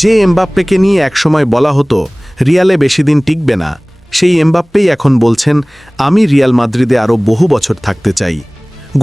যে এমবাপ্পেকে নিয়ে একসময় বলা হতো, রিয়ালে বেশি দিন টিকবে না সেই এমবাপ্পেই এখন বলছেন, আমি রিয়াল মাদ্রিদে আরও বহু বছর থাকতে চাই।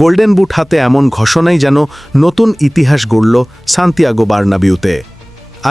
গোল্ডেন বুট হাতে এমন ঘোষণাই যেন নতুন ইতিহাস গড়ল সান্তিয়াগো বার্নাবিউতে।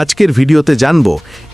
আজকের ভিডিওতে জানব,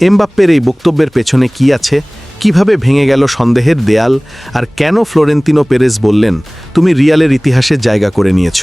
এমবাপ্পের এই বক্তব্যের পেছনে কি আছে, কীভাবে ভেঙে গেল সন্দেহের দেয়াল, আর কেন ফ্লোরেন্তিনো পেরেজ বললেন, তুমি রিয়ালের ইতিহাসে জায়গা করে নিয়েছ।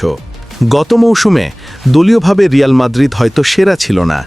গত মৌসুমে দলীয়ভাবে রিয়াল মাদ্রিদ হয়তো সেরা ছিল না।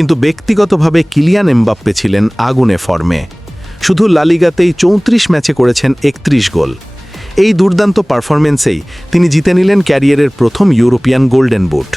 কিন্তু ব্যক্তিগতভাবে কিলিয়ান এমবাপ্পে ছিলেন আগুনে ফর্মে। শুধু লালিগাতেই চৌত্রিশ ম্যাচে করেছেন একত্রিশ গোল। এই দুর্দান্ত পারফরমেন্সেই তিনি জিতে নিলেন ক্যারিয়ারের প্রথম ইউরোপিয়ান গোল্ডেন বুট।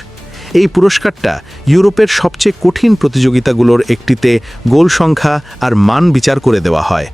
এই পুরস্কারটা ইউরোপের সবচেয়ে কঠিন প্রতিযোগিতাগুলোর একটিতে গোল সংখ্যা আর মান বিচার করে দেওয়া হয়।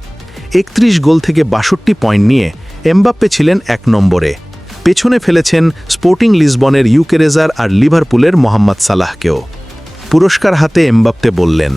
একত্রিশ গোল থেকে বাষট্টি পয়েন্ট নিয়ে এমবাপ্পে ছিলেন এক নম্বরে। পেছনে ফেলেছেন স্পোর্টিং লিসবনের ইউকেরেজার আর লিভারপুলের মোহাম্মদ সালাহকেও। পুরস্কার হাতে এমবাপ্পে বললেন,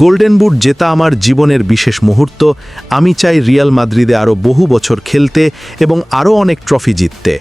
গোল্ডেন বুট জেতা আমার জীবনের বিশেষ মুহূর্ত, আমি চাই রিয়াল মাদ্রিদে আরও বহু বছর খেলতে এবং আরও অনেক ট্রফি জিততে।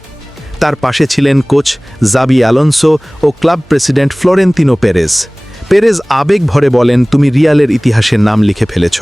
তার পাশে ছিলেন কোচ জাবি অ্যালন্সো ও club president Florentino Perez. Perez আবেগ ভরে বলেন, তুমি রিয়ালের ইতিহাসের নাম লিখে ফেলেছ।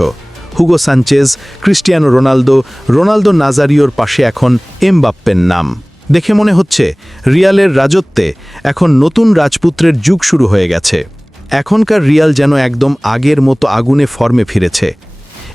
Hugo Sanchez, Cristiano Ronaldo Ronaldo নাজারিওর পাশে এখন এমবাপ্পের নাম। দেখে মনে হচ্ছে, রিয়ালের রাজত্বে এখন নতুন রাজপুত্রের যুগ শুরু হয়ে গেছে। এখনকার রিয়াল যেন একদম আগের মতো আগুনে ফর্মে ফিরেছে।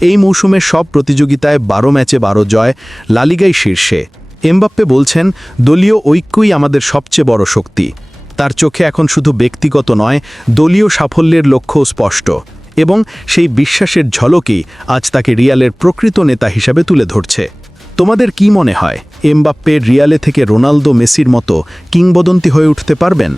এই মৌসুমে সব প্রতিযোগিতায় বারো ম্যাচে বারো জয়, লালিগাই শীর্ষে। এমবাপ্পে বলছেন, দলীয় ঐক্যই আমাদের সবচেয়ে বড় শক্তি। তার চোখে এখন শুধু ব্যক্তিগত নয়, দলীয় সাফল্যের লক্ষ্যও স্পষ্ট। এবং সেই বিশ্বাসের ঝলকেই আজ তাকে রিয়ালের প্রকৃত নেতা হিসাবে তুলে ধরছে। তোমাদের কি মনে হয়, এমবাপ্পে রিয়ালে থেকে রোনালদো, মেসির মতো কিংবদন্তি হয়ে উঠতে পারবেন?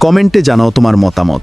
কমেন্টে জানাও তোমার মতামত।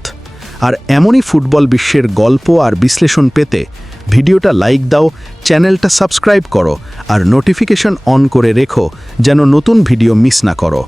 আর এমনই ফুটবল বিশ্বের গল্প আর বিশ্লেষণ পেতে ভিডিওটা লাইক দাও, চ্যানেলটা সাবস্ক্রাইব করো আর নোটিফিকেশন অন করে রেখো যেন নতুন ভিডিও মিস না করো।